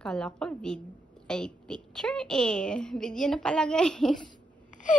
Kala ko vid ay picture eh. Video na pala guys.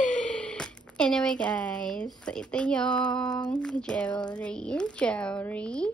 anyway guys, so ito yung jewelry, jewelry,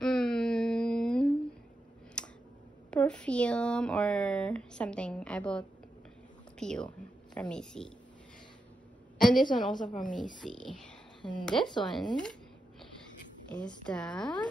mm, perfume or something. I bought few from Macy. And this one also from Macy. And this one is the,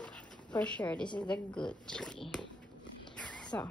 for sure, this is the Gucci. So,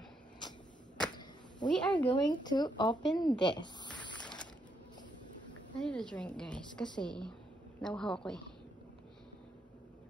we are going to open this. I need a drink, guys. Kasi, nauhaw ako eh.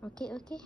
Okay, okay.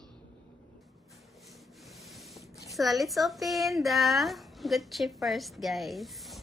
So, let's open the Gucci first, guys.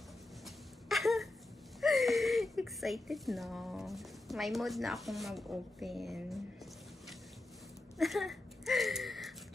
Excited no. May mood na akong mag-open.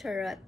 Charot.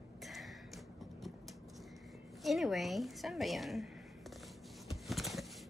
Anyway, saan ba yun?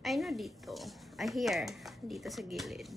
Ay, na dito. Ay, here. Dito sa gilid.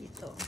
Dito.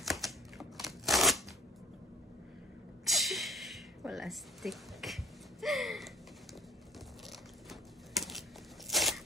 Wala stick.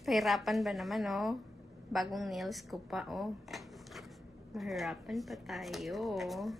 Pahirapan ba naman, oh? Bagong nails ko pa, oh. Mahirapan pa tayo.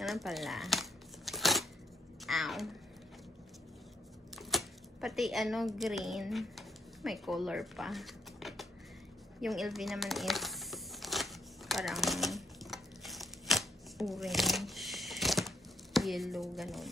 Yan pala. Ow. Pati ano, green. May color pa. Yung LV naman is parang orange, yellow, ganun.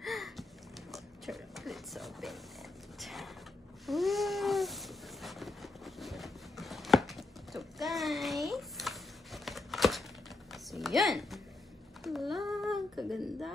Let's open it. Ooh. So, guys. So, yun. Lang, kaganda.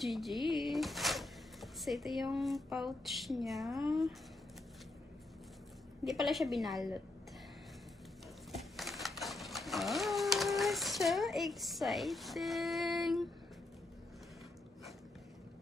GG. So, ito yung pouch niya. Hindi pala siya binalot. Oh, so exciting.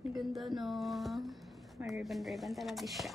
Ganda, no? May ribbon-ribbon talaga siya.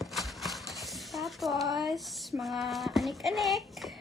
Tapos, mga anik-anik.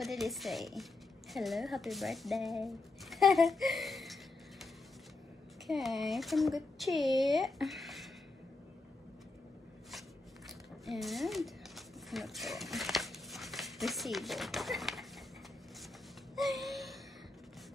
What did it say? Hello, happy birthday. okay, from Gucci. And, ano to? Resibo.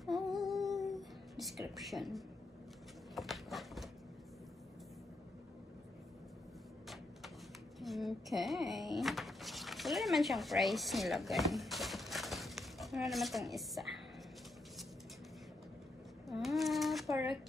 oh, description. Okay. Wala naman siyang price nilagay. Ano naman tong isa?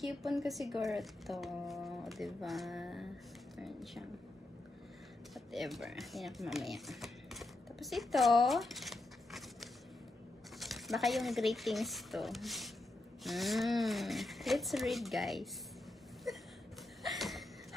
Coupon ko siguro to. Diba? Meron siyang whatever. Tingnan ko mamaya. Tapos ito, baka yung greetings to. Mm, let's read, guys.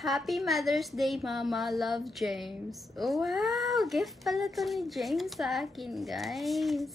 Happy Mother's Day, Mama. Love, James. Oh, wow! Gift pala to ni James sa akin, guys.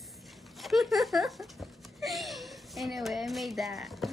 anyway, I made that.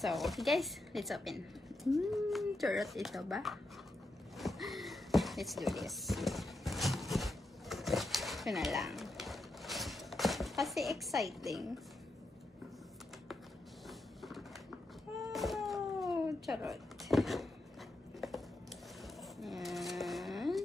So, okay guys, let's open. Hmm, charot ito ba? Let's do this. Ito na lang. Kasi exciting. Oh, charot. Yan.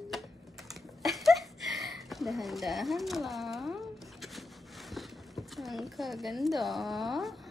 Dahan-dahan lang. Ang kaganda. Hi!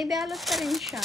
May balot pa rin siya.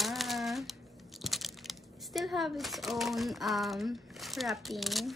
Still have its own um, wrapping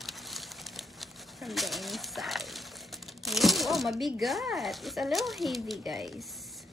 from the inside. Ooh, oh, mabigat. It's a little heavy, guys.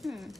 Hmm.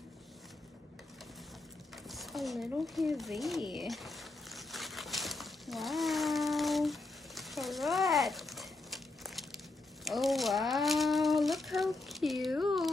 It's a little heavy. Wow. Correct. Oh, wow. Look how cute.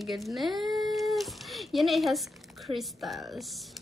My goodness. Yan, it has crystals.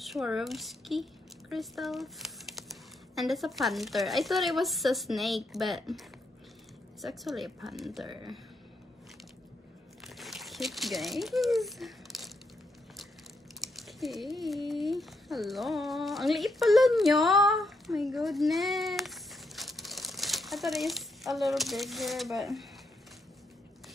Swarovski crystals. And it's a panther. I thought it was a snake, but it's actually a panther. Cute, guys. Okay. Hello. Ang liit pala niya. My goodness. I thought it's a little bigger, but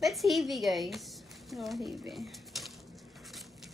that's heavy, guys. Little heavy.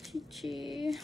Chichi.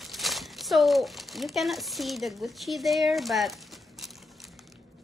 So, you cannot see the Gucci there, but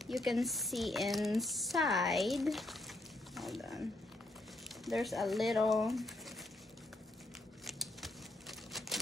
you can see inside. Hold on. There's a little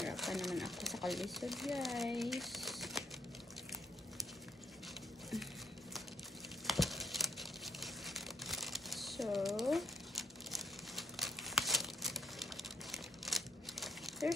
Hirapan naman ako sa kalisod, guys.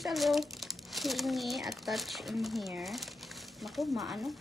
A little thingy attached in here. Naku, maano?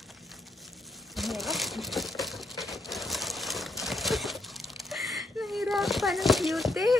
Hirap. Nahirapan ang beauty.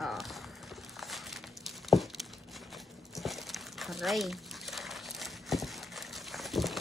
Ah. Aray.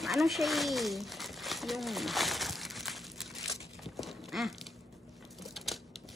Ano siya eh? Yung...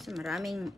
So, maraming...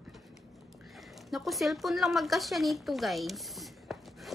Naku, cellphone lang magkasya nito, guys.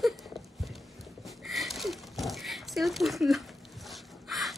cellphone lang.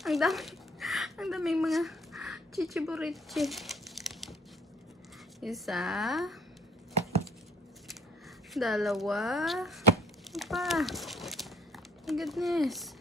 Ang dami. Ang daming mga chichiburichi. Isa. Dalawa. Ano pa? My goodness.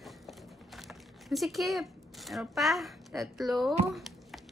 Masikip. Ano pa? Tatlo.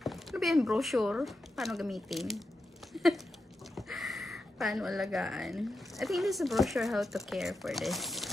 Ano ba yung brochure? Paano gamitin? Paano alagaan? I think this is a brochure how to care for this.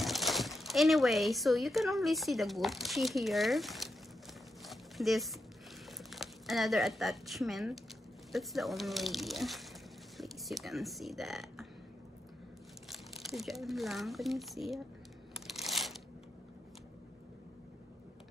Anyway, so you can only see the Gucci here. This another attachment. That's the only place you can see that. Lang. Can you see it?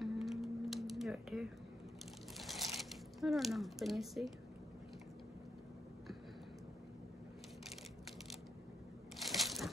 Um, right there. I don't know. Can you see?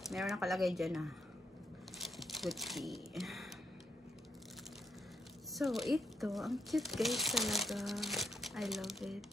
Meron nakalagay dyan ah. Gucci. So, ito. Ang cute guys talaga. I love it.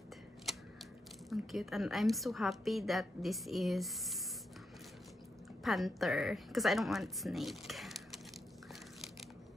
Ang cute. And I'm so happy that this is panther. Because I don't want snake.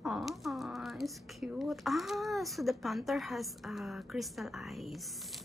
Ah, it's cute. Ah, so the panther has uh, crystal eyes.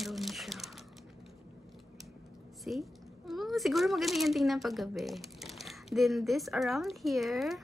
Meron siya. See? Siguro maganda yung tingnan pag gabi. Then this around here,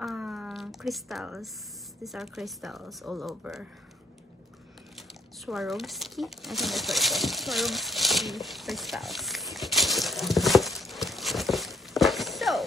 uh, crystals. These are crystals all over. Swarovski. I think that's what it is. Swarovski crystals. So,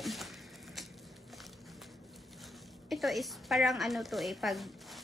ito is parang ano to eh, pag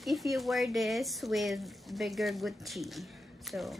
if you wear this with bigger Gucci. So,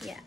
yeah.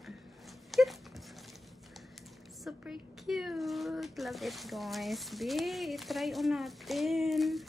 Super cute. Love it, guys. Be, try on natin.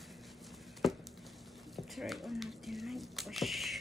Try on natin. My gosh.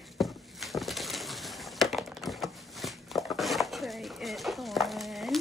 Try it on.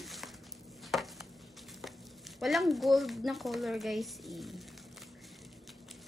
Walang gold na color, guys, eh.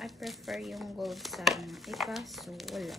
I prefer yung gold sana. Eh, kaso, wala.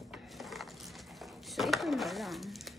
So, ito na lang.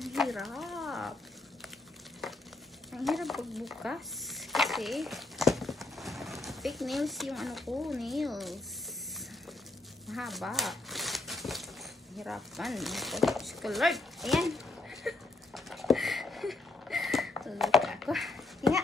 Ang hirap. Ang hirap pagbukas. Kasi, fake nails yung ano ko, nails. Mahaba. Hirapan. Lord. Ayan. Tulog ako. Tinga.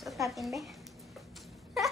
Suot natin, be.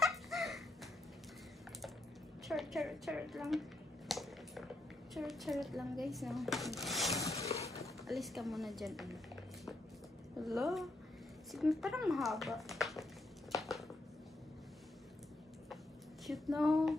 charot, charot, charot lang. Charot, charot lang, guys. No? Alis ka muna dyan. ano. Hello? Sige, parang mahaba. Cute, no?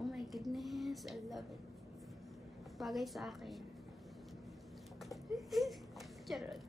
Oh my goodness. I love it. Bagay sa akin. Charot.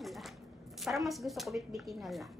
Wala. Parang mas gusto ko bitbitin na lang.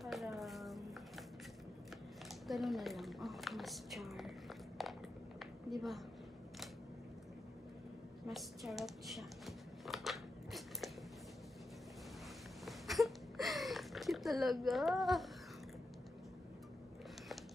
Parang ganun na lang. Oh, mas char. Di ba? Mas charot siya. Cute talaga.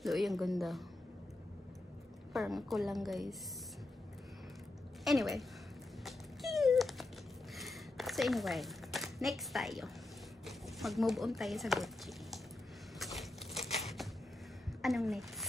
Uy, ang ganda. Parang ko lang, guys. Anyway. Cute! So, anyway. Next tayo. Mag-move on tayo sa Gucci. Anong next?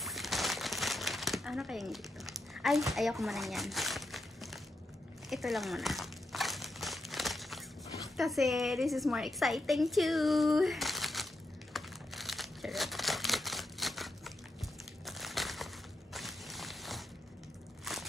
Ano kayang dito? Ay, ayoko muna yan. Ito lang muna. Kasi this is more exciting too. Charot.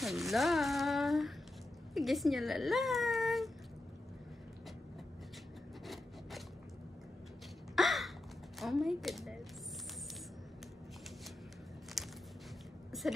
Hala. Guess nyo na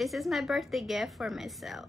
this is my birthday gift for myself.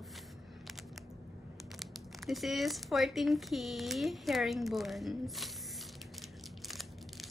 This is 14 key herringbones.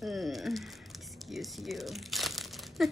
Mm, excuse you.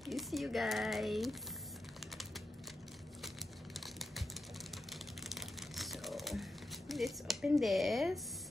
excuse you guys. So, let's open this.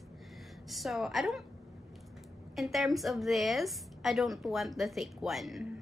So, I don't, in terms of this, I don't want the thick one.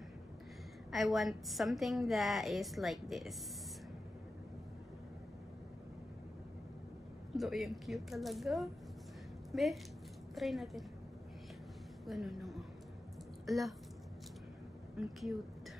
I want something that is like this. Do, yung cute talaga. Be, try natin. Ganun no. Ala. Ang cute.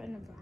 Paano ba?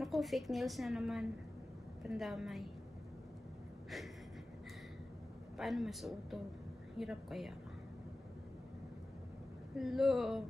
Naku, fake nails na naman. Pandamay. Paano masuot to? Hirap kaya. Hello.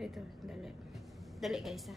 Ito, dali. Dali guys ha.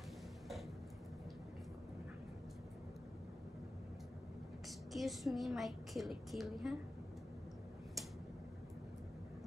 Excuse me, my kili-kili ha.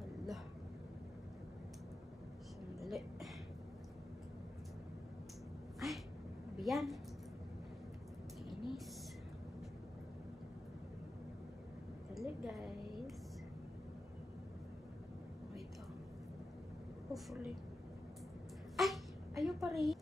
Hala. Sandali. Ay, biyan. Kinis. Dali guys. Wait oh. Hopefully. Ay! Ayaw pa rin.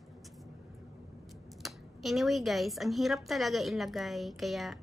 Anyway guys, ang hirap talaga ilagay. Kaya,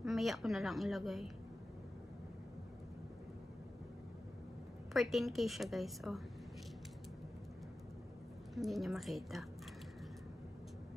mamaya ko na lang ilagay. 14k siya guys. Oh. Hindi niya makita.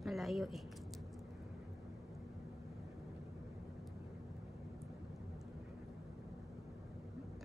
Malayo eh.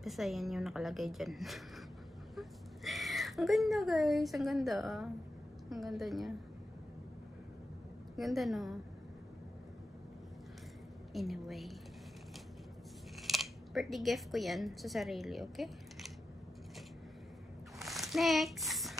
Basta yan yung nakalagay dyan. ang ganda guys. Ang ganda ah. Ang ganda niya. Ganda no. Anyway. Birthday gift ko yan sa sarili, okay? Next.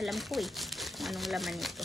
Alam ko eh anong laman nito.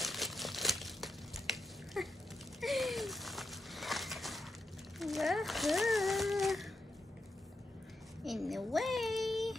Woohoo! Anyway.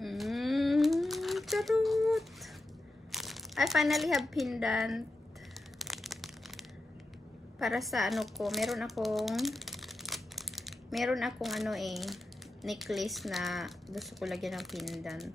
Mmm, charot. I finally have pendant. Para sa ano ko, meron akong meron akong ano eh, necklace na gusto ko lagyan ng pendant.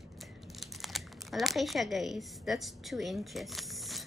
Malaki siya guys. That's 2 inches.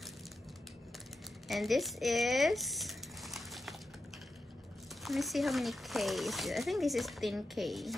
And this is let me see how many K is it. I think this is 10K.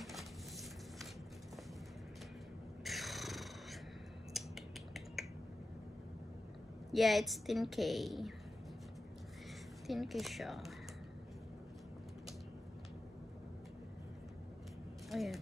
Yeah, it's 10K. 10K siya. Ayan.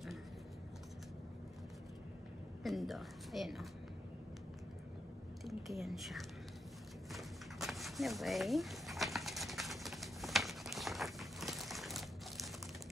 Ganda. Ayan o. 10K yan siya. Anyway.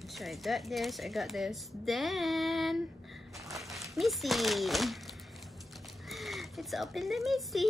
So I got this, I got this. Then, Missy. Let's open the Missy.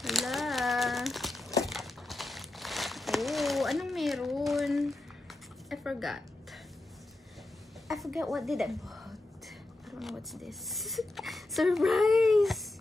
Hala. Oh, anong meron? I forgot. I forgot what did I bought. I don't know what's this. Surprise!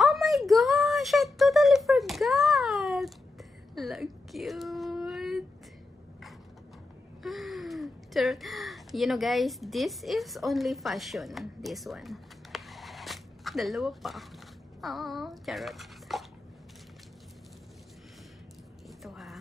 Oh my gosh! I totally forgot! Look cute! Charot. You know guys, this is only fashion. This one. Dalawa pa. Oh, charot. Ito ha.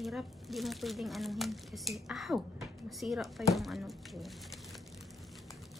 Hirap. Di mo pwedeng anuhin. Kasi, aw! Masira pa yung ano ko.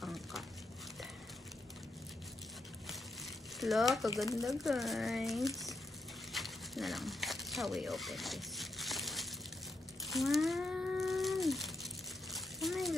Angkat. Look, kaganda guys. Na lang. How we open this. Wow!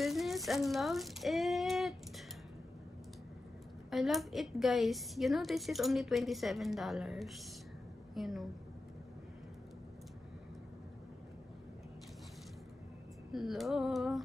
Goodness, I love it. I love it, guys. You know, this is only $27. You know. Hello.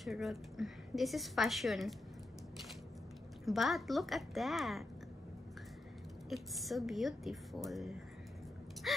Charot. This is fashion. But, look at that. It's so beautiful.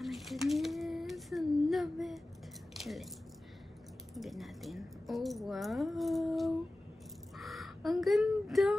Oh my goodness. I love it. Hindi natin. Oh, wow. Ang ganda.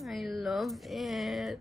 I love it.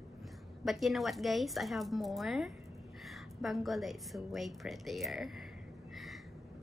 But you know what, guys? I have more. Bangola is way prettier.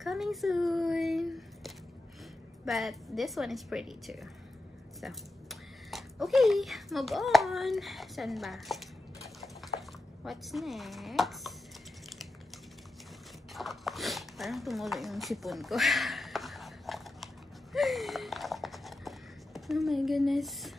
Coming soon. But this one is pretty too. So, okay. Move on. Saan ba? What's next? Parang tumulo yung sipon ko. oh my goodness.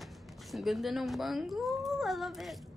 Ang ganda ng bango. I love it.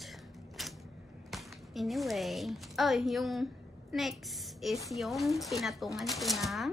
Anyway. Oh, yung next is yung pinatungan ko ng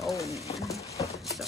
phone. So,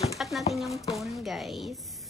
lipat natin yung phone, guys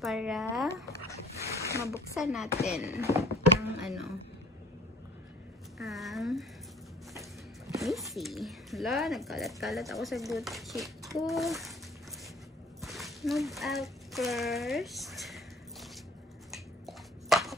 para mabuksan natin ang ano ang Missy. Wala, nagkalat-kalat ako sa Gucci ko. Move out first.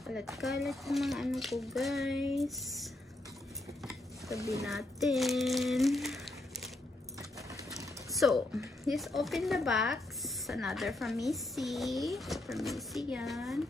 Kalat-kalat yung mga ano ko, guys. Tabi natin. So, let's open the box. Another from Missy. From Missy yan.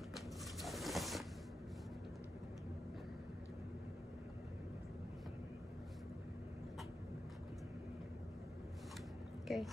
Okay.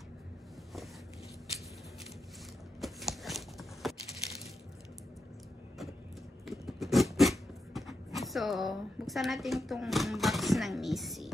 So, buksan natin itong box ng Missy.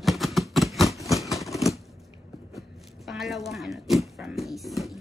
Pangalawang ano to from Missy.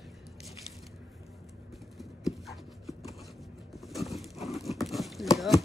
Look.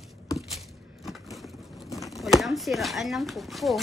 Walang siraan ng kuko.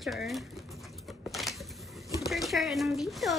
Ah, char. Char, char. Anong dito?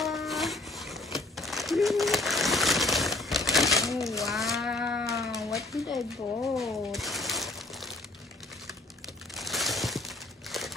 Oh, wow. What did I bought?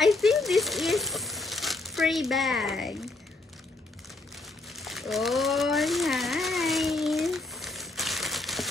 I think this is free bag. Oh, nice.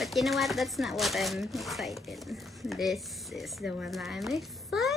But you know what? That's not what I'm excited. This is the one that I'm excited.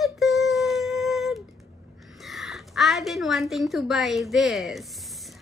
I've been wanting to buy this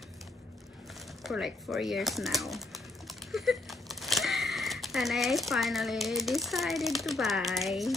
for like four years now. and I finally decided to buy.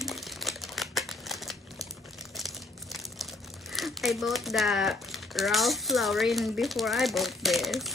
I bought the Ralph Lauren before I bought this.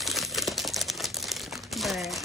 But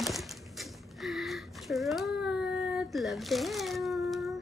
Trot, love them.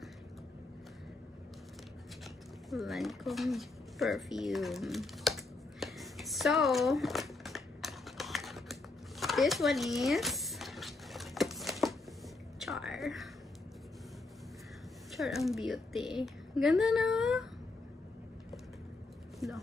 Lancome oh perfume. So this one is Char. Char ang beauty. Ganda na. No.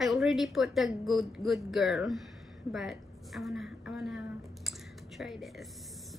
I already put the good good girl, but I wanna I wanna try this.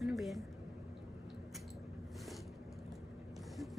Ano ba yan?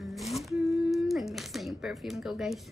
Mm, Nag-mix na yung perfume ko, guys.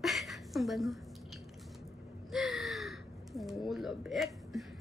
Ang bango. Oh, love it.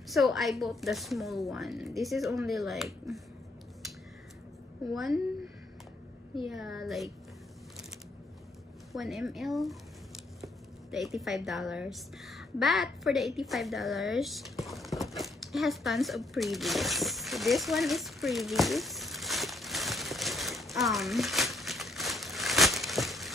So, I bought the small one. This is only like one, yeah, like 1 ml. The $85. But, for the $85, It has tons of previews. So this one is previews. Um,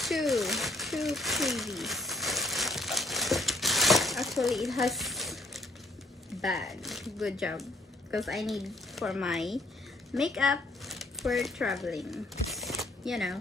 two, two. Actually, it has bag. Good job. Because I need for my makeup for traveling. You know,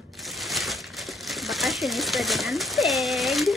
bakasjonista din ang pig.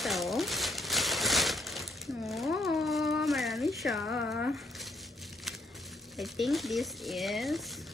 So, oh, marami siya. I think this is,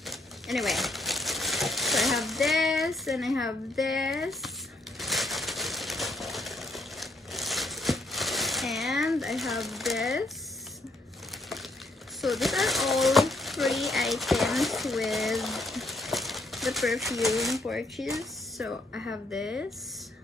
anyway. So, I have this, and I have this. And I have this. So, these are all free items with the perfume purchase. So, I have this.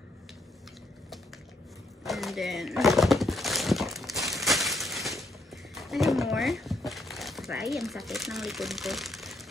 And then, I have more. Try, ang sakit ng likod ko.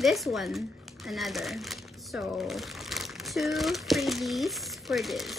This one, another. So, two freebies for this.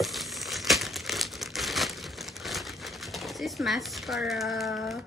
This is mascara.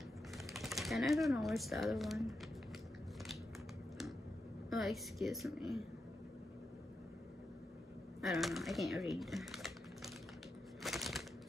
And I don't know where's the other one. Oh, excuse me. I don't know. I can't read.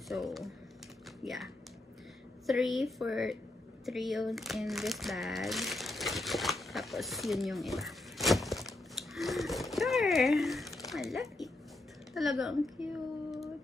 So, yeah. Three for three in this bag. Tapos, yun yung iba. Sure! I love it. Talaga ang cute.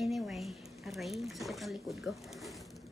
Anyway, aray, sakit ng likod ko.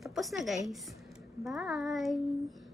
Tapos na guys. Bye!